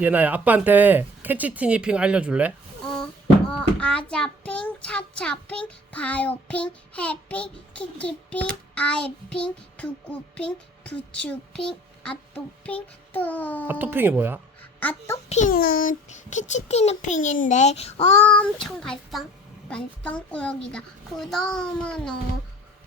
얘나야 아빠한테 캐치 티니핑 알려줄래? 어, 어, 아자핑, 차차핑, 바요핑, 해핑, 키키핑, 아이핑, 북구핑, 부추핑, 아토핑, 또 아토핑이 뭐야? 아토핑은 캐치티니핑인데 엄청 발상 발상구역이다. 그 다음은 어,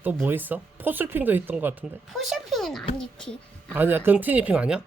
또 뭐 있어? 포슬핑도 있던 것 같은데? 포샤핑은 아니지. 아니야 그럼 티니핑 아니야?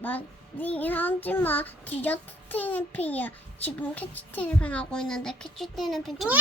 맞 긴 하지만 디저트 티니핑이야. 지금 캐치티니핑 하고 있는데 캐치티니핑 종류가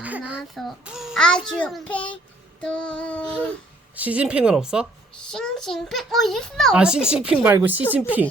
많아서 아주핑 또 시진핑은 없어? 싱싱핑 어 있어. 아 싱싱핑 말고 시진핑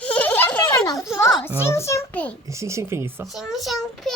싱싱핑은 없어. 싱싱핑. 싱싱핑 있어? 싱싱핑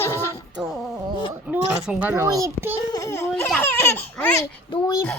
어, 또 노, 아, 손 가려. 노이핑 놀자핑 아니 노이핑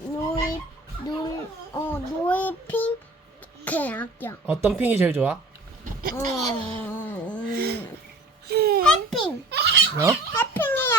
노이 놀어 노이핑 그냥 아껴 어떤 핑이 제일 좋아? 어 해핑 어? 해핑이랑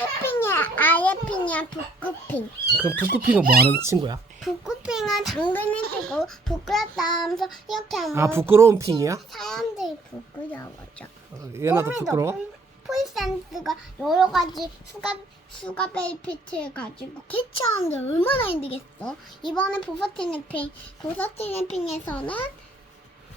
해핑이야 아예핑이야 북구핑 그럼 북구핑은 뭐 하는 친구야? 북구핑은 당근을 주고 부끄럽다면서 이렇게 하면 아 부끄러운 핑이야? 사람들이 부끄러워져 어, 얘나도 부끄러워? 포 이센스가 여러 가지 수갑 수갑 벨피트를 가지고 캐치하는데 얼마나 힘들겠어. 이번에 보서티네핑 보서티네핑에서는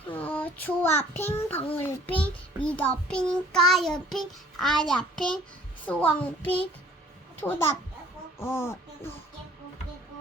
어, 조아핑, 방울핑, 미더핑, 까유핑, 아야핑, 수왕핑, 토답 어,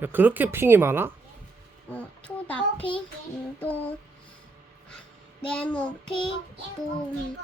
야, 그렇게 핑이 많아? 어 토다핑 음, 또 네모핑 또 음,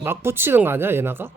막 붙이는 거 아니야 얘나가?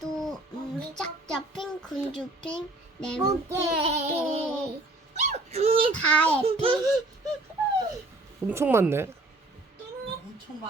또 음, 짝짝핑, 군주핑, 네모핑, 또 다해핑, 엄청 많네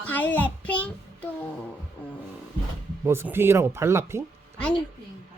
발레핑, 또 음, 무슨 핑이라고? 발라핑? 아니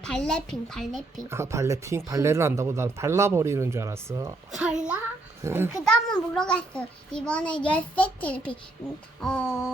발레핑, 발레핑, 아 발레핑? 발레를 한다고? 난 발라버리는 줄 알았어 발라? 그 다음은 모르겠어. 이번에 열 세트는 핑. 음, 어.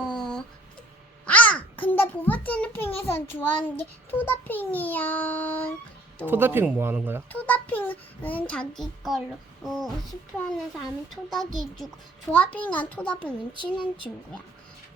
보버티는핑에선 좋아하는 게 토다핑이랑 또 토다핑은 뭐 하는 거야? 토다핑은 자기 걸로 어, 수표하는 사람이 토닥이 주고 조아핑이랑 토다핑은 친한 친구야.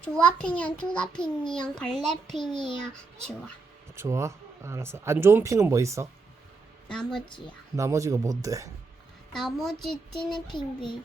조아핑이랑 토다핑이랑 발레핑이랑 좋아. 좋아 알았어 안 좋은 핑은 뭐 있어? 나머지야. 나머지가 뭔데? 나머지 티는 핑들이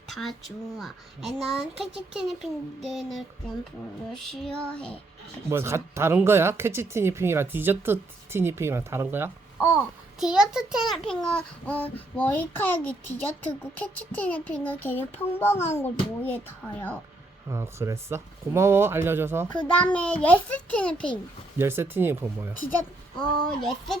다 좋아. 애는 캐치 티는 핑들은 좀 별로 싫어해. 뭐 가, 다른 거야? 캐치 티니핑이랑 디저트 티니핑이랑 다른 거야? 어, 디저트 티는 핑은 어, 머리카락이 디저트고 캐치 티는 핑은 그냥 평범한 걸 머리에 닿아요. 아 그랬어? 고마워 알려줘서 그 다음에 예스 티는 핑. 열쇠 티니핑 뭐야? 디저 어 예스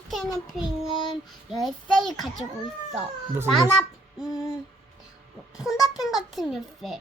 티는 핑은 열쇠를 가지고 있어. 무슨 나나 음 폰다핑 같은 열쇠.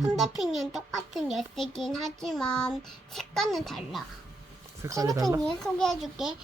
폰다핑은 똑같은 열쇠긴 하지만 색깔은 달라. 색깔이 달라? 티니핑 소개해줄게.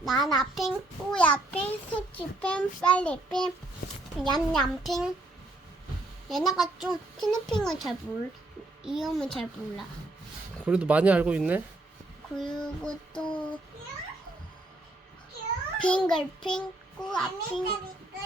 나나핑, 뿌야핑, 수치핑, 빨리핑, 얌얌핑. 얘네가 좀 티니핑은 잘 몰라. 이름은 잘 몰라. 그래도 많이 알고 있네 그리고 또 빙글핑, 꾸라핑,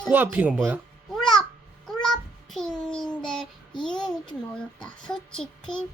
꾸아핑은 뭐야? 꾸라 꾸라핑인데 이름이 좀 어렵다. 소치핑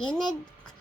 얘네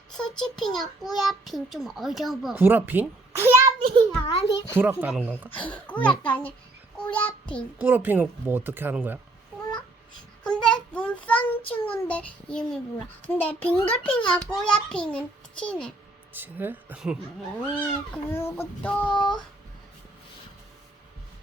소치핑이랑 꾸야핑 좀 어려워. 구라핑? 꾸야핑 아니 구락 가는 건가? 꾸야가 아니 꾸야핑 꾸러핑은 뭐 어떻게 하는 거야? 몰라. 근데 눈썹 친구인데 이름이 몰라. 근데 빙글핑이랑 꾸야핑은 친해. 친해? 음, 그리고 또,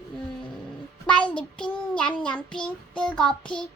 음, 빨리핑, 냠냠핑, 뜨거 핑,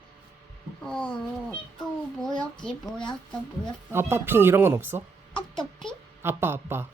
어, 또 뭐였지, 뭐였어, 뭐였어. 아빠 핑 이런 건 없어? 아토핑? 아빠 아빠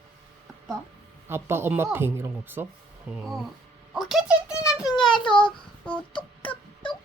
뭐? 아빠 엄마핑 이런 거 없어? 음. 어, 어, 캐치티나핑에서, 어, 똑같, 똑,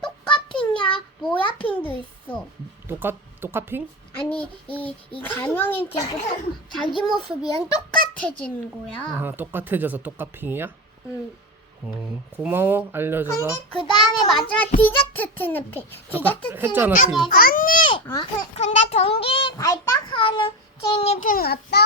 똑같 핑이야, 모야 핑도 있어. 똑같 똑같핑? 아니, 이, 이 가명인 지금 똑- 자기 모습이랑 똑같아지는 거야. 아 똑같아져서 똑같핑이야? 응. 음, 고마워 알려줘서 그 다음에 마지막 디저트 티니핑. 아까 디저트 했잖아, 티니핑. 티니핑. 언니! 그, 근데 전기 발딱하는 티니핑 어떠?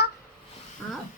어?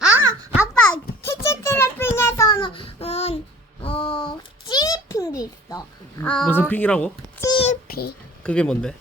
아, 아빠, 티치 티니핑에서는 음, 어 찌핑도 있어. 아, 무슨 핑이라고? 찌핑. 그게 뭔데?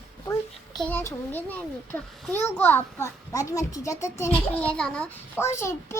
꿀 그냥 전기레미표. 그리고 아빠 마지막 디저트 티니핑에서는 포실핑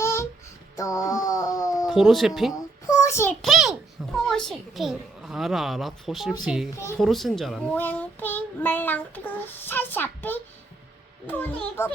또 포르쉐핑? 포실핑. 포실핑. 알아 알아 포실핑 포실핑. 포르스인 줄 알았네 모양핑, 말랑핑, 샤샤핑, 푸딩핑,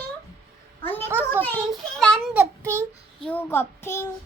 언니 푸딩핑, 샌드핑, 요거핑,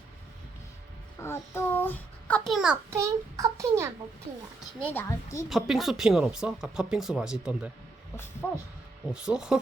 어, 또 커피 머핀, 커피냐 머핀이야. 걔네 나올기 팥빙수 핑은 없어? 아까 팥빙수 맛있던데 없어. 없어?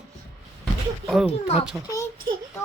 아유 다쳐 또,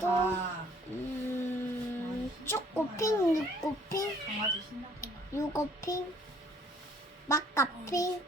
또, 아, 음, 초코핑, 육코핑, 요거핑, 마카핑,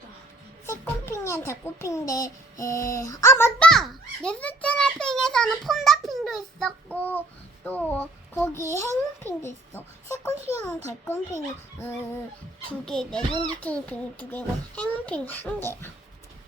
새콤핑이랑 달콤핑인데, 에, 아 맞다! 레스테라핑에서는 폰다핑도 있었고, 또 거기 행운핑도 있어. 새콤핑이랑 달콤핑이 음, 두 개, 레전드핑이 두 개고 행운핑 한 개.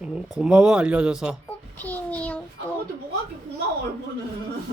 응, 고마워 알려줘서 꽃핑이랑 또 아무것도 뭐가 그렇게 고마워 얼마는